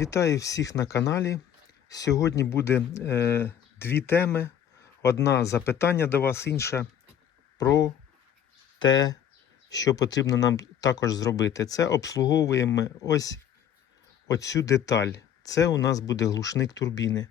Вітаю всіх на каналі. Сьогодні буде е, дві теми. Одна запитання до вас, інша про те, що потрібно нам також зробити. Це обслуговуємо ось оцю деталь. Це у нас буде глушник турбіни.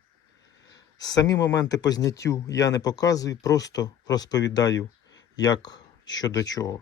Самі моменти по зняттю я не показую, просто розповідаю, як що до чого.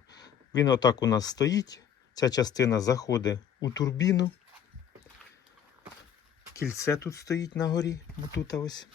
Він отак у нас стоїть. Ця частина заходить у турбіну. Кільце тут стоїть на горі, отут ось.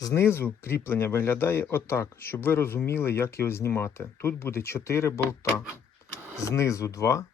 Знизу кріплення виглядає отак, щоб ви розуміли, як його знімати. Тут буде 4 болта. Знизу 2.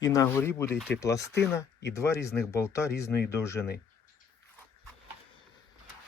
І на горі буде йти пластина і два різних болта різної довжини.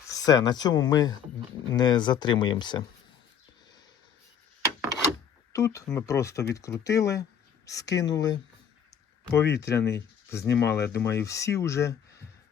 Все, на цьому ми не затримуємося. Тут ми просто відкрутили, скинули. Повітряний знімали, я думаю, всі вже.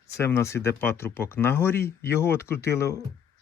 Це в нас іде патрубок на горі. Його відкрутили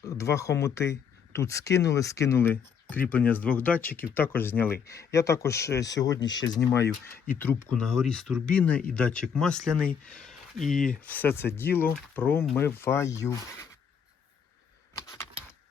два хомути. Тут скинули, скинули кріплення з двох датчиків, також зняли. Я також е, сьогодні ще знімаю і трубку на горі з турбіни, і датчик масляний. І все це діло промиваю.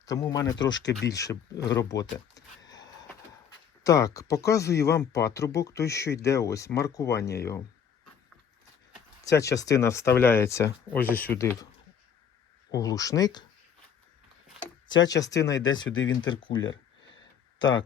Тому в мене трошки більше роботи. Так, показую вам патрубок, той, що йде ось, маркування його. Ця частина вставляється ось сюди у глушник. Ця частина йде сюди в інтеркулер. Так,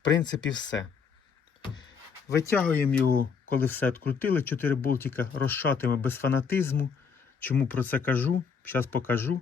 в принципі, все. Витягуємо його, коли все відкрутили. 4 болтика розшатимо без фанатизму. Чому про це кажу? Зараз покажу.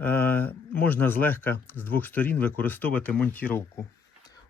Е, можна злегка з двох сторін використовувати монтіровку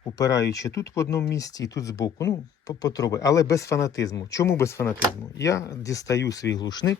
упираючи тут в одному місці і тут збоку. Ну, по- але без фанатизму. Чому без фанатизму? Я дістаю свій глушник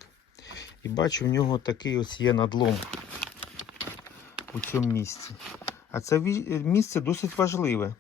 і бачу, в нього такий ось є надлом у цьому місці. А це місце досить важливе.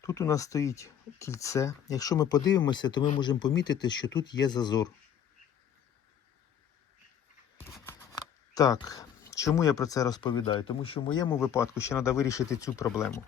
Тут у нас стоїть кільце. Якщо ми подивимося, то ми можемо помітити, що тут є зазор. Так, чому я про це розповідаю? Тому що в моєму випадку ще треба вирішити цю проблему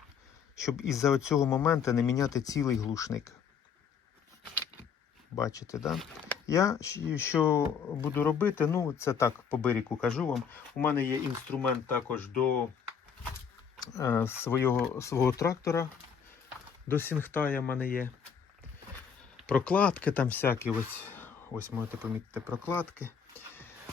щоб із-за цього моменту не міняти цілий глушник. Бачите, да? Я що буду робити, ну, це так, по берегу кажу вам. У мене є інструмент також до е, свого, свого трактора. До Сінгтая в мене є. Прокладки там всякі. Ось, ось можете помітити прокладки.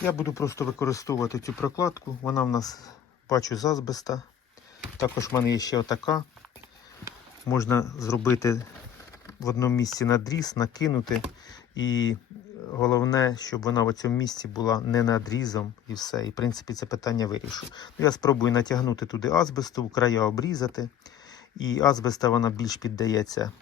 Я буду просто використовувати цю прокладку. Вона в нас бачу з азбеста. Також в мене є ще отака. Можна зробити в одному місці надріз, накинути. І головне, щоб вона в цьому місці була не надрізом і все. І в принципі це питання вирішу. Ну, я спробую натягнути туди азбесту, края обрізати. І азбеста вона більш піддається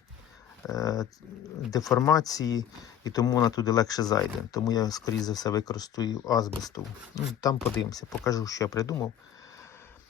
е, деформації, і тому вона туди легше зайде. Тому я, скоріше за все, використаю азбесту. Ну, там подивимося, покажу, що я придумав.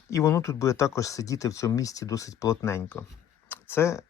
І воно тут буде також сидіти в цьому місці досить плотненько. Це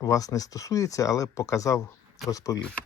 вас не стосується, але показав, розповів.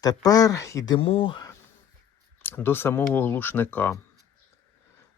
Тепер йдемо до самого глушника.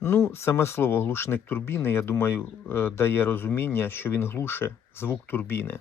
Ну, саме слово глушник турбіни, я думаю, е, дає розуміння, що він глуше звук турбіни.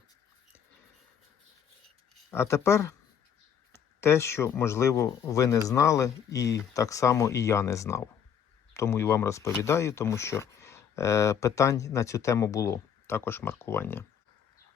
А тепер те, що, можливо, ви не знали, і так само і я не знав. Тому і вам розповідаю, тому що е, питань на цю тему було також маркування.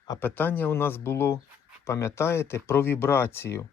А питання у нас було, пам'ятаєте, про вібрацію.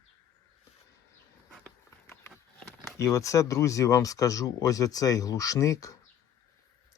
І оце, друзі, вам скажу, ось оцей глушник.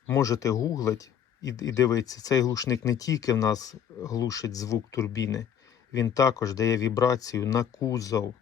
Можете гуглить і, дивитися, цей глушник не тільки в нас глушить звук турбіни, він також дає вібрацію на кузов.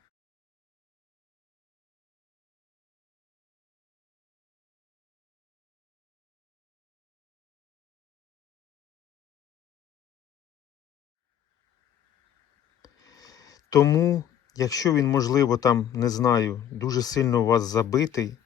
Тому, якщо він, можливо, там, не знаю, дуже сильно у вас забитий,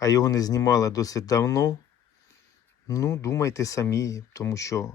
а його не знімали досить давно, ну, думайте самі, тому що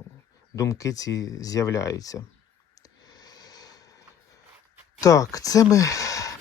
думки ці з'являються. Так, це ми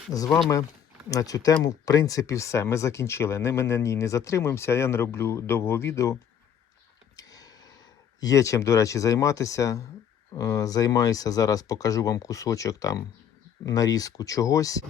з вами на цю тему, в принципі, все. Ми закінчили. Ми на ній не затримуємося, я не роблю довго відео. Є чим, до речі, займатися. Е, Займаюся зараз, покажу вам кусочок там нарізку чогось.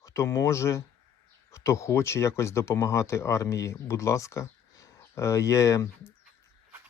Хто може, хто хоче якось допомагати армії, будь ласка. Е, Є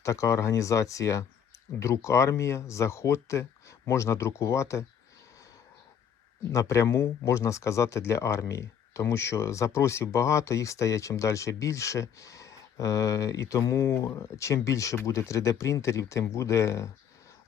така організація Друк Армія. Заходьте, можна друкувати напряму, можна сказати, для армії. Тому що запросів багато, їх стає чим далі більше. Е, І тому чим більше буде 3D-принтерів, тим буде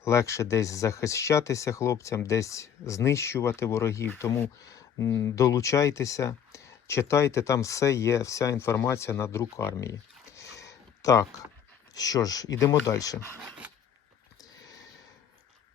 легше десь захищатися хлопцям, десь знищувати ворогів. Тому долучайтеся, читайте, там все є, вся інформація на друк армії. Так, що ж, ідемо далі.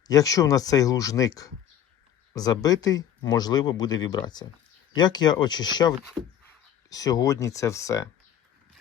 Якщо в нас цей глужник забитий, можливо, буде вібрація. Як я очищав сьогодні це все?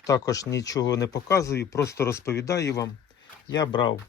Також нічого не показую, просто розповідаю вам. Я брав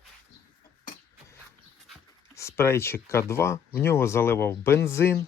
спрейчик К2, в нього заливав бензин.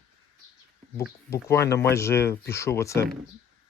Буквально майже пішов оце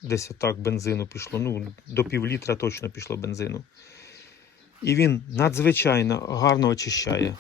десь отак бензину пішло. Ну, до пів літра точно пішло бензину. І він надзвичайно гарно очищає.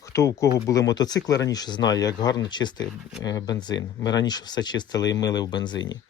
Хто у кого були мотоцикли раніше, знає, як гарно чистить е, бензин. Ми раніше все чистили і мили в бензині.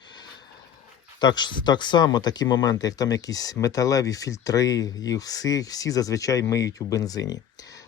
Так, так само такі моменти, як там якісь металеві фільтри, їх всі, всі зазвичай миють у бензині.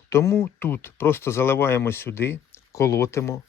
Тому тут просто заливаємо сюди, колотимо,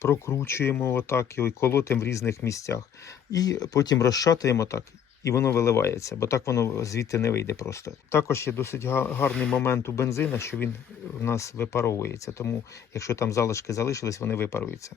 прокручуємо отак і колотимо в різних місцях. І потім розшатуємо так, і воно виливається, бо так воно звідти не вийде просто. Також є досить гарний момент у бензина, що він в нас випаровується. Тому, якщо там залишки залишились, вони випаруються.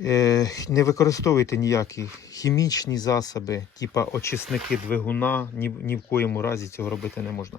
Е, Не використовуйте ніякі хімічні засоби, типа очисники двигуна, ні, ні в коєму разі цього робити не можна.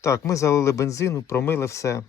Так, ми залили бензину, промили все.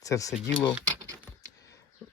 Це все діло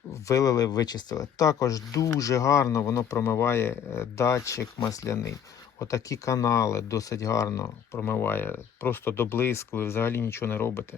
вилили, вичистили. Також дуже гарно воно промиває е, датчик масляний. Отакі канали досить гарно промиває. Просто до блиску, ви взагалі нічого не робите.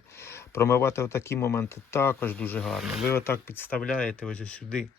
Промивати в такі моменти також дуже гарно. Ви отак підставляєте ось сюди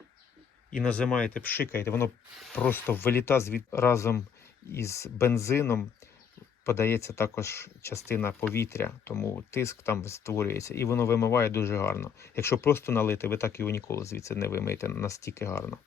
і нажимаєте, пшикаєте. Воно просто виліта разом із бензином. Подається також частина повітря, тому тиск там створюється, і воно вимиває дуже гарно. Якщо просто налити, ви так його ніколи звідси не вимиєте настільки гарно.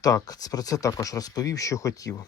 Так, про це також розповів, що хотів.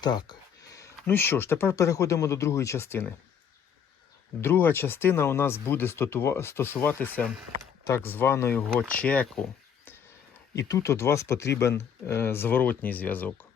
Так. Ну що ж, тепер переходимо до другої частини. Друга частина у нас буде стосуватися так званого чеку. І тут від вас потрібен е, зворотній зв'язок.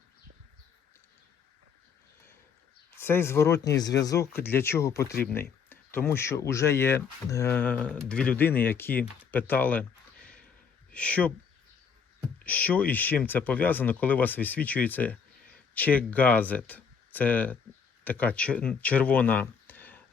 Цей зворотній зв'язок для чого потрібний? Тому що вже є е, дві людини, які питали, що, що і з чим це пов'язано, коли у вас висвічується чек газет. Це така червона,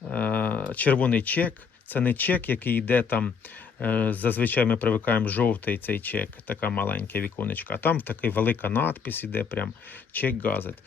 е, червоний чек. Це не чек, який йде там. е, Зазвичай ми привикаємо жовтий цей чек, така маленька віконечка. А там така велика надпись іде прям чек газет.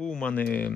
Був у мене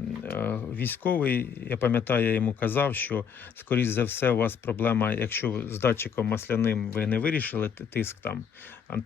військовий, я пам'ятаю, я йому казав, що скоріш за все у вас проблема, якщо з датчиком масляним ви не вирішили тиск там,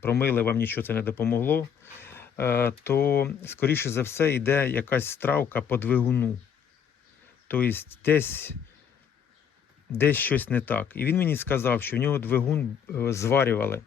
промили, вам нічого це не допомогло, е, то скоріше за все йде якась стравка по двигуну. Тобто десь, десь щось не так. І він мені сказав, що в нього двигун е, зварювали.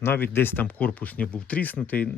Навіть десь там корпус не був тріснутий,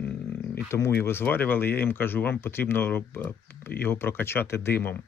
і тому його зварювали. Я їм кажу, вам потрібно його прокачати димом.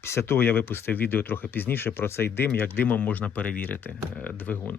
Після того я випустив відео трохи пізніше про цей дим, як димом можна перевірити е, двигун.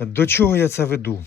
До чого я це веду?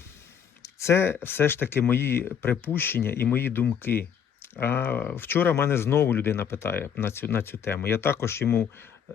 Це все ж таки мої припущення і мої думки. А вчора мене знову людина питає на цю, на цю тему. Я також йому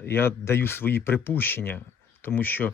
я даю свої припущення, тому що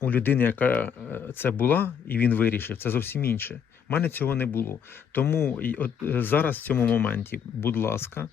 у людини, яка е, це була, і він вирішив, це зовсім інше. У мене цього не було. Тому і от е, зараз в цьому моменті, будь ласка,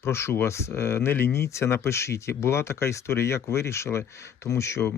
прошу вас, е, не лініться, напишіть. Була така історія, як вирішили, тому що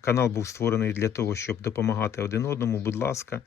канал був створений для того, щоб допомагати один одному. Будь ласка,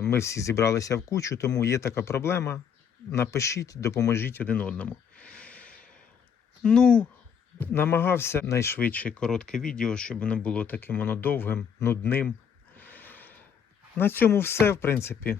ми всі зібралися в кучу, тому є така проблема. Напишіть, допоможіть один одному. Ну, намагався найшвидше коротке відео, щоб не було таким воно довгим, нудним. На цьому все, в принципі.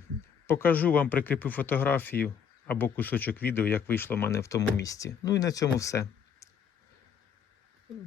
Покажу вам, прикріплю фотографію або кусочок відео, як вийшло в мене в тому місці. Ну і на цьому все.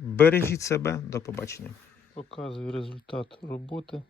Бережіть себе, до побачення. Показую результат роботи.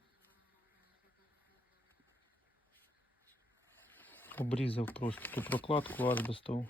Обрізав просто ту прокладку азбестову.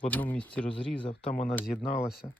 В одному місці розрізав, там вона з'єдналася.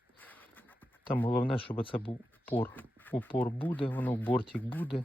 Там головне, щоб це був упор. Упор буде, воно в бортик буде.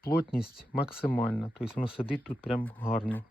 Плотність максимальна, тобто воно сидить тут прям гарно.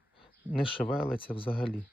Не шевелиться взагалі.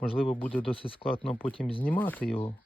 Можливо, буде досить складно потім знімати його,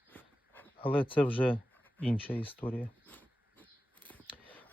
але це вже інша історія.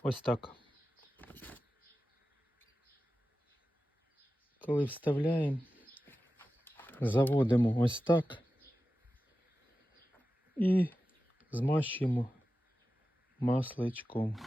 Ось так. Коли вставляємо, заводимо ось так і змащуємо масличком.